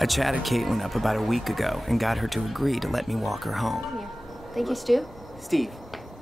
I chatted Caitlin up about a week ago and got her to agree to let me walk her home. Yeah. Thank you, Stu. Steve.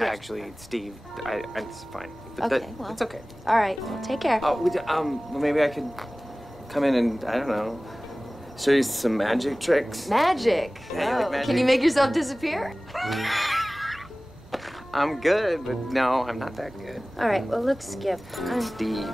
Actually, Steve. I, I, it's fine. Th- Okay, that- well. It's okay. All right, well, take care. Oh, would, um, well, maybe I could come in and, I don't know, show you some magic tricks. Magic. Yeah, you like Oh, magic? Can you make yourself disappear? I'm good, but no, I'm not that good. All right, well, look, Skip. I'm- Steve.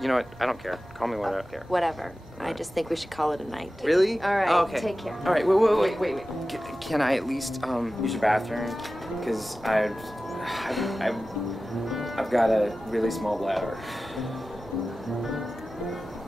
It, you know what? I don't care. Call me what I don't care. Whatever. I just think we should call it a night. Really? All right, Oh, okay. take care. All right, wait, wait, wait, wait, wait. Can, can I at least um use your bathroom? Because I've, I've, I've, I've got a really small bladder.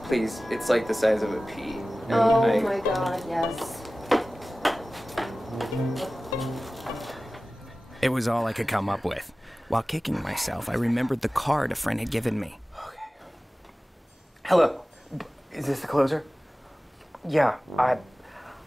Please, it's like the size of a pea. and Oh I- my god, yes. It was all I could come up with. While kicking myself, I remembered the card a friend had given me. Hello. Is this the closer? Yeah, I,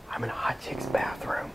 I'm in a hot chick's bathroom,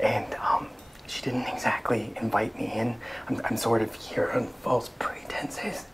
and um, she didn't exactly invite me in. I'm, I'm sort of here on false pretenses.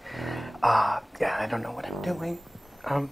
Uh, yeah, I don't know what I'm doing. Um,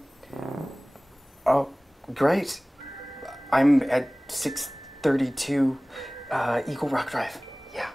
oh, great. I'm at 632 uh, Eagle Rock Drive. Yeah.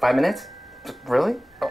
Five minutes? Really? Oh,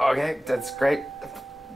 okay, that's great.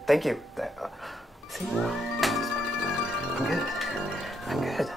Thank you. Uh, See? I'm good. I'm good.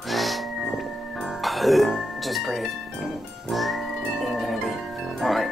Just breathe. You're gonna be fine.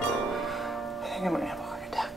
I think I might have a heart attack.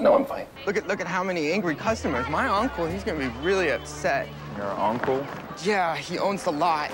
No, I'm fine. Look at look at how many angry customers. My uncle, he's gonna be really upset. Your uncle? Yeah, he owns the lot.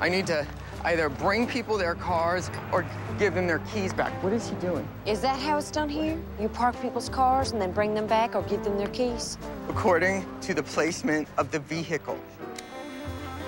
I need to either bring people their cars or give them their keys back. What is he doing? Is that how it's done here? You park people's cars and then bring them back or give them their keys? According to the placement of the vehicle.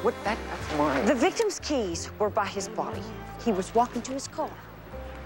What that that's mine. The victim's keys were by his body. He was walking to his car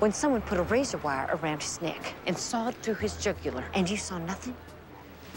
when someone put a razor wire around his neck and sawed through his jugular. And you saw nothing?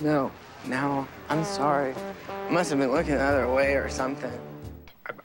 No, no, I'm sorry. I must have been looking the other way or something.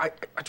I, I,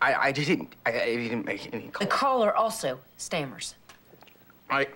I, I didn't, I, I didn't make any call. The caller also stammers. I,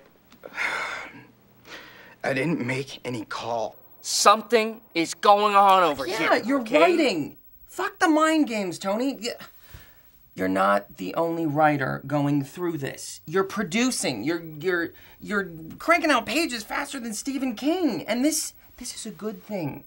I didn't make any call. Something is going on over here. Yeah, you're okay? writing. Fuck the mind games, Tony. Yeah. You're not the only writer going through this. You're producing. You're you're you're cranking out pages faster than Stephen King, and this this is a good thing.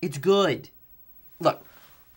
It's good. Look,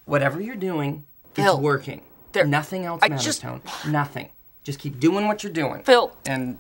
whatever you're doing, Phil, working. there- Nothing else I matters, just- Tony. Nothing. Just keep doing what you're doing. Phil. And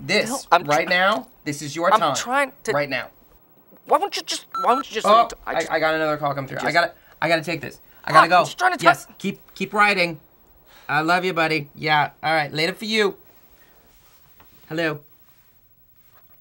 this Phil, I'm right now, this is your I'm time. trying to- right now. Why won't you just? Why don't you just? Oh, I I, just- I got another call come through. I got to I got to take this. I gotta ah, go. I'm just trying to yes, keep keep writing. I love you, buddy. Yeah. All right. Later for you. Hello.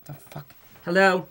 The fuck. Hello.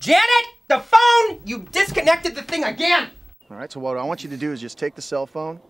Janet, the phone. You disconnected the thing again. All right, so what I want you to do is just take the cell phone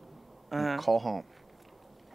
and call home.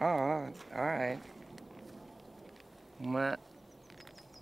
Oh, all right. What?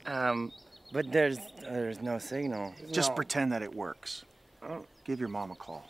Um, but there's there's no signal. Just No. pretend that it works. Oh. Give your mom a call.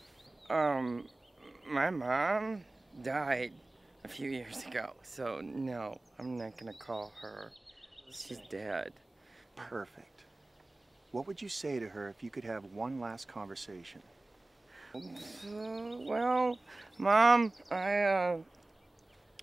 Um, my mom died a few years ago, so no, I'm not gonna call her. She's dead. Perfect. What would you say to her if you could have one last conversation? Uh, well, mom, I uh,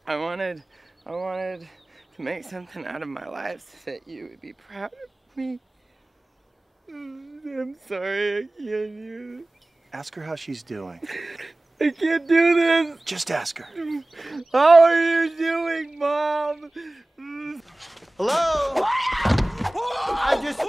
I wanted, I wanted to make something out of my life so that you would be proud of me. I'm sorry, I can't do Ask her how she's doing. I can't do this. Just ask her. How are you doing, mom? Hello? I just.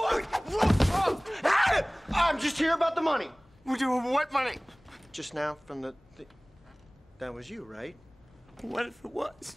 I'm just here about the money. What money? Just now from the. the that was you, right? What if it was?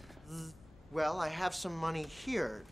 Well, I have some money here.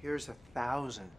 Here's a thousand.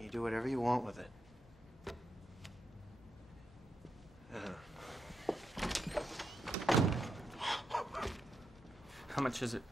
You do whatever you want with it. How much is it?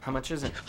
How much is it?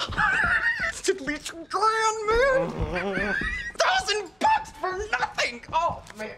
It's at least a grand, man. Thousand bucks for nothing. Oh man.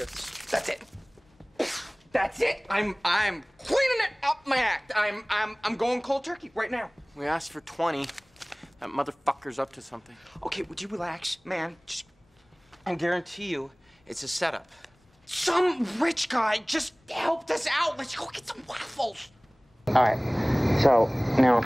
I don't like this. That's it. That's it. I'm I'm cleaning it up my act. I'm I'm I'm going cold turkey right now. We asked for 20. That motherfucker's up to something. Okay, would you relax, man? Just, I guarantee you, it's a setup. Some rich guy just helped us out. Let's go get some waffles. All right. So now,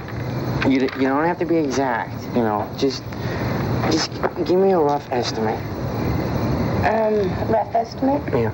you you don't have to be exact. You know, just just give me a rough estimate. Um, rough estimate? Yeah.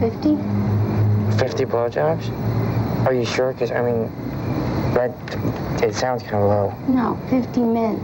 50? 50 blowjobs? Are you sure? Because I mean, that it sounds kind of low. No, 50 men.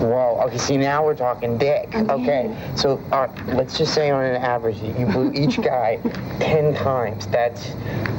Whoa. Okay. See, now we're talking dick. Okay. Okay. So, right, let's just say on an average, you blew each guy 10 times. That's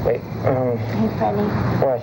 wait. Um. Hey, Freddie. What?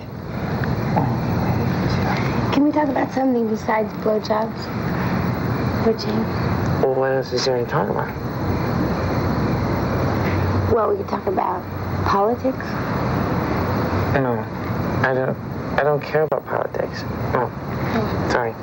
Can we talk about something besides blowjobs? Well, what else is there to talk about? Well, we could talk about politics. No, I don't. I don't care about politics. No. Sorry.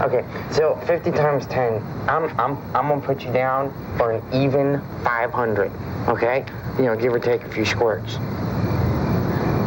Okay, so 50 times 10. I'm I'm I'm gonna put you down for an even 500. Okay? You know, give or take a few squirts.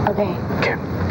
Okay. Okay.